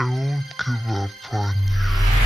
I won't give up on you.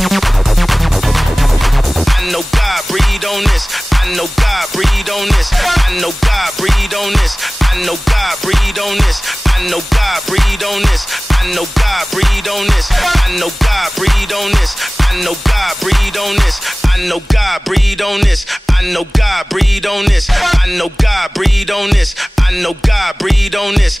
I know God breathe on this. I know God breathe on this. I know God breathe on this. I know God breathe on this. I know God breathe on this. I know God breathe on this. I know God breathe on this. I know God breathe on this. I know God breathe on this. I know God breathe on this. I know God breathe on this.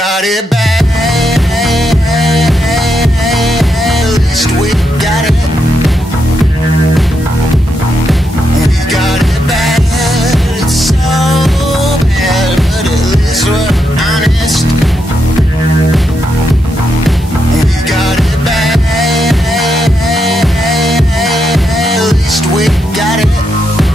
got it bad.